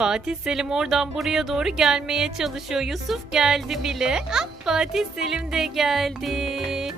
Fatih Selim oradan buraya doğru gelmeye çalışıyor. Yusuf geldi bile. Ah, Fatih Selim de geldi.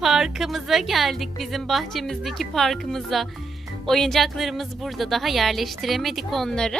Parkımıza geldik bizim bahçemizdeki parkımıza. Oyuncaklarımız burada. Daha yerleştiremedik onları.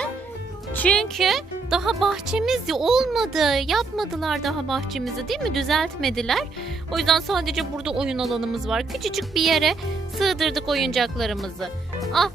Çünkü daha bahçemiz olmadı. Yapmadılar daha bahçemizi değil mi? Düzeltmediler. O yüzden sadece burada oyun alanımız var. Küçücük bir yere sığdırdık oyuncaklarımızı. Ah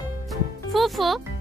Fufu.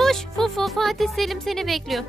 Koş Fufu Fatih Selim seni bekliyor.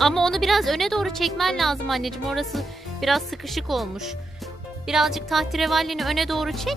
Ama onu biraz öne doğru çekmen lazım anneciğim. Orası biraz sıkışık olmuş. Birazcık tahtirevallini öne doğru çek.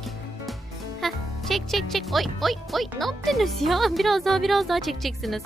Heh, çek çek çek. Oy oy oy ne yaptınız ya? Biraz daha biraz daha çekeceksiniz.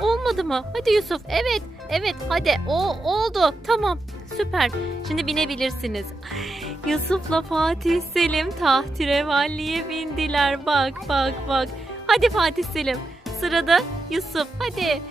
Olmadı mı? Hadi Yusuf. Evet. Evet hadi. O oldu. Tamam. Süper. Şimdi binebilirsiniz. Yusuf'la Fatih Selim tahtirevalliye bindiler. Bak bak bak. Hadi Fatih Selim. Sırada Yusuf. Hadi.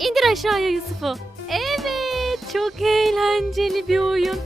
İndir aşağıya Yusuf'u. Evet. Çok eğlenceli bir oyun.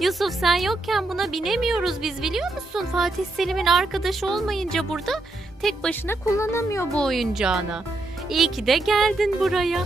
Yusuf sen yokken buna binemiyoruz biz biliyor musun? Fatih Selim'in arkadaşı olmayınca burada tek başına kullanamıyor bu oyuncağını. İyi ki de geldin buraya.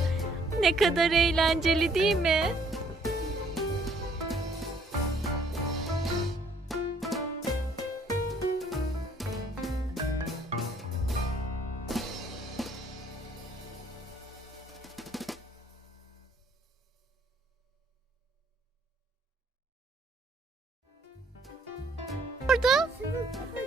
Ne kadar eğlenceli değil mi?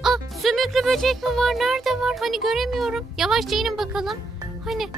Ah sümüklü böcek mi var? Nerede var? Hani göremiyorum. Yavaşça inin bakalım. Hani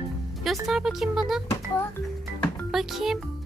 göster bakayım bana. Bak. Bakayım.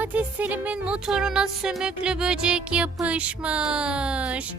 Fatih Selim'in motoruna sümüklü böcek yapışmış.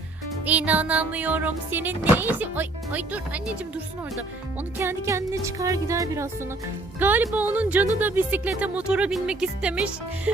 İnanamıyorum. Senin ne işin? Ay, ay dur anneciğim dursun orada. Onu kendi kendine çıkar gider biraz sonra. Galiba onun canı da bisiklete motora binmek istemiş.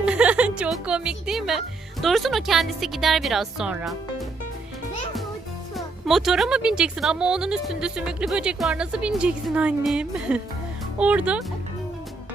Çok komik değil mi? Dursun o kendisi gider biraz sonra. Motora mı bineceksin ama onun üstünde sümüklü böcek var. Nasıl bineceksin annem? Orada.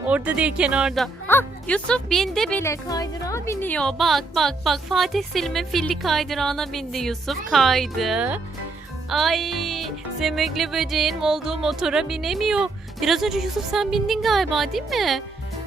Orada değil kenarda. Ah Yusuf bindi bile kaydırağa biniyor. Bak bak bak Fatih Selim'in filli kaydırağına bindi Yusuf kaydı. Ay sümüklü böceğin olduğu motora binemiyor. Biraz önce Yusuf sen bindin galiba değil mi?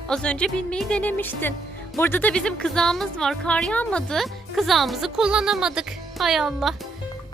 Az önce binmeyi denemiştin. Burada da bizim kızağımız var. Kar yağmadı. Kızağımızı kullanamadık. Hay Allah.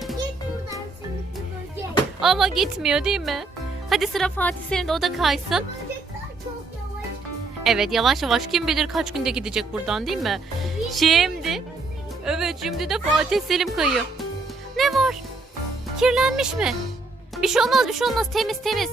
Git buradan sümüklü böcek. Ama gitmiyor değil mi? Hadi sıra Fatih Selim'de o da kaysın. Evet yavaş yavaş kim bilir kaç günde gidecek buradan değil mi? Şimdi. Evet şimdi de Fatih Selim kayıyor. Ne var? Kirlenmiş mi? Bir şey olmaz bir şey olmaz temiz temiz.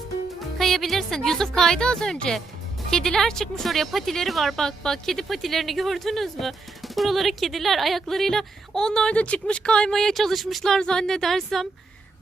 Kayabilirsin. Yusuf kaydı az önce. Kediler çıkmış oraya patileri var bak bak kedi patilerini gördünüz mü? Buralara kediler ayaklarıyla onlar da çıkmış kaymaya çalışmışlar zannedersem.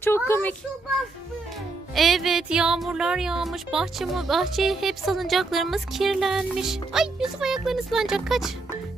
Çok komik. Su bastı. Evet yağmurlar yağmış. Bahçemi, bahçeye hep salıncaklarımız kirlenmiş. Ay Yusuf ayakların ıslanacak. Kaç.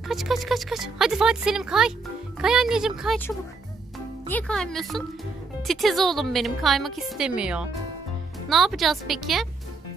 Kaç kaç kaç kaç. Hadi Fatih Selim kay. Kay anneciğim kay çabuk. Niye kaymıyorsun? Titiz oğlum benim kaymak istemiyor. Ne yapacağız peki?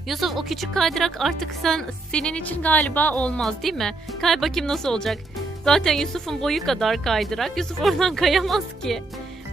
Yusuf o küçük kaydırak artık sen senin için galiba olmaz değil mi? Kay bakayım nasıl olacak. Zaten Yusuf'un boyu kadar kaydırak. Yusuf oradan kayamaz ki.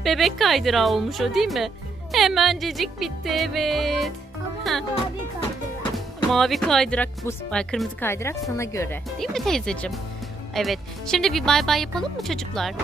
Bebek kaydırağı olmuş o değil mi? Hemencecik bitti evet. Ama mavi kaydırak. Mavi kaydırak bu ay, kırmızı kaydırak sana göre. Değil mi teyzeciğim? Evet. Şimdi bir bay bay yapalım mı çocuklar?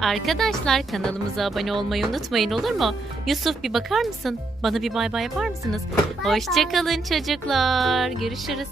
Arkadaşlar kanalımıza abone olmayı unutmayın olur mu? Yusuf bir bakar mısın? Bana bir bay bay yapar mısınız? Hoşçakalın çocuklar. Görüşürüz.